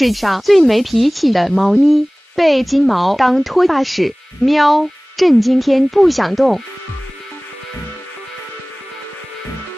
世上最没脾气的猫咪被金毛当拖把使，喵！朕今天不想动。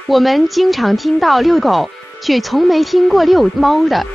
我们经常听到遛狗，却从没听过遛猫的。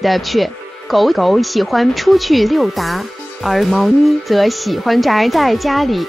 的确，狗狗喜欢出去溜达，而猫咪则喜欢宅在家里。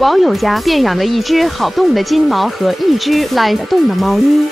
网友家便养了一只好动的金毛和一只懒得动的猫咪。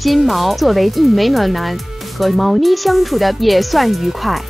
金毛作为一枚暖男，和猫咪相处的也算愉快。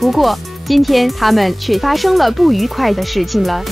不过，今天他们却发生了不愉快的事情了。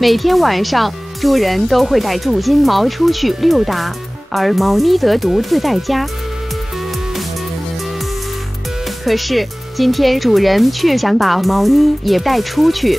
每天晚上，主人都会带住金毛出去溜达，而猫咪则独自在家。可是今天主人却想把猫咪也带出去。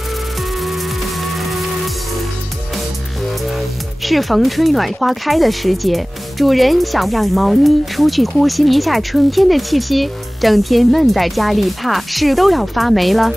适逢春暖花开的时节，主人想让猫咪出去呼吸一下春天的气息，整天闷在家里，怕是都要发霉了。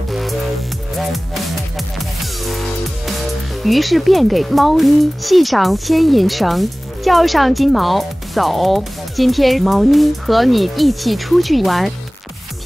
于是便给猫咪系上牵引绳，叫上金毛，走，今天猫咪和你一起出去玩。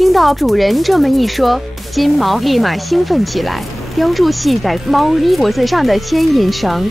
听到主人这么一说，金毛立马兴奋起来，叼住系在猫咪脖子上的牵引绳。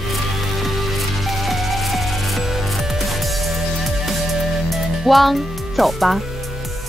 汪，走吧，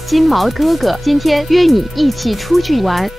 金毛哥哥，今天约你一起出去玩。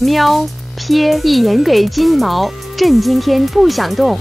喵，瞥一眼给金毛。朕今天不想动。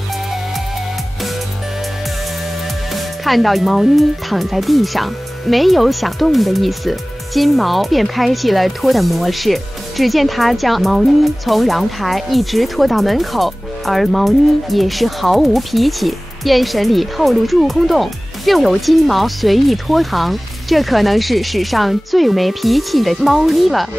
看到猫咪躺在地上，没有想动的意思，金毛便开启了拖的模式。只见他将猫咪从阳台一直拖到门口，而猫咪也是毫无脾气，眼神里透露住空洞，任由金毛随意拖行。这可能是史上最没脾气的猫咪了。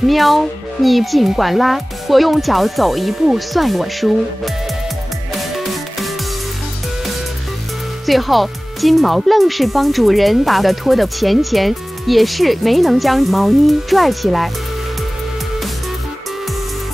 喵，你尽管拉，我用脚走一步算我输。最后，金毛愣是帮主人把的拖得前前，也是没能将猫咪拽起来。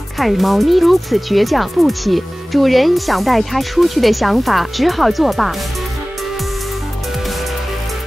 看猫咪如此倔强不起，主人想带它出去的想法只好作罢。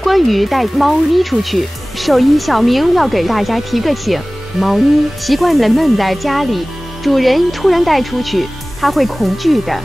关于带猫咪出去，兽医小明要给大家提个醒。猫咪习惯了闷在家里，主人突然带出去，它会恐惧的。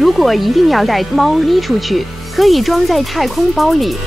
如果一定要带猫咪出去，可以装在太空包里。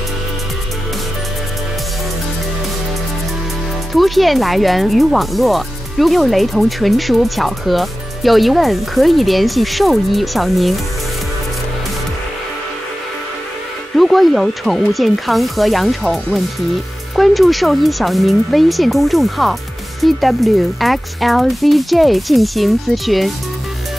图片来源于网络，如有雷同，纯属巧合。有疑问可以联系兽医小宁。如果有宠物健康和养宠问题。关注兽医小宁微信公众号 cwxlzj 进行咨询。